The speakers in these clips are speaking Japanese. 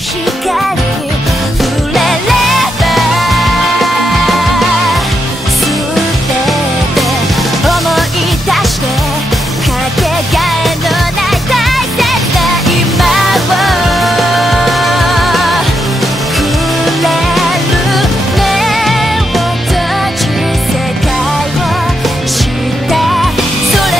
しかり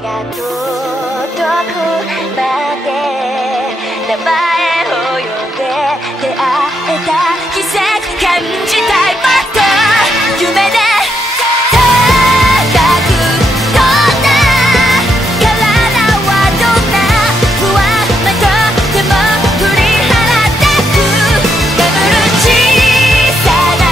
が届くまで名前